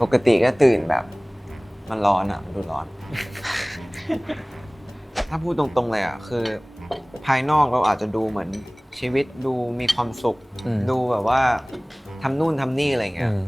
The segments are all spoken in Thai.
ปกติก็ตื่นแบบ มันร้อนอะมันดูร้อน ถ้าพูดตรงๆเลยอะคือ ภายนอกเราอาจจะดูเหมือนชีวิตดูมีความสุข อืม ดูแบบว่าทำนู่นทำนี่อะไรเงี้อืยม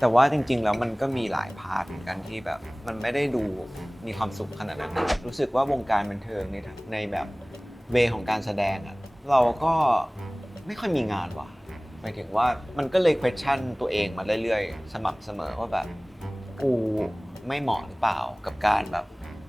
แต่ว่าจริงๆ แล้วมันก็มีหลายพาร์ทเหมือนกันที่แบบมันไม่ได้ดูมีความสุขขนาดนั้นนะรู้สึกว่าวงการบันเทิงในทางในแบบเวของการแสดงอะเราก็ไม่ค่อยมีงานว่ะ หมายถึงว่ามันก็เลย question ตัวเองมาเรื่อยๆ สม่ำเสมอว่าแบบกูไม่เหมาะหรือเปล่ากับการแบบ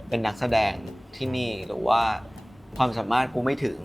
เป็นนักแสดงที่นี่หรือว่าความสามารถกูไม่ถึง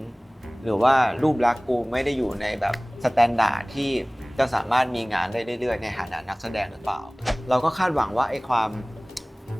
หรือว่ารูปลักษณ์กูไม่ได้อยู่ในแบบสแตนดาร์ดที่จะสามารถมีงานได้เรื่อยๆ ในฐานะนักแสดงหรือเปล่า เราก็คาดหวังว่าไอ้ความ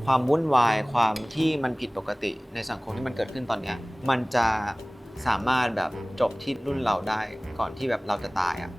ความวุ่นวายความที่มันผิดปกติในสังคมที่มันเกิดขึ้นตอนเนี้ยมันจะ สามารถแบบจบที่รุ่นเราได้ก่อนที่แบบเราจะตายอะ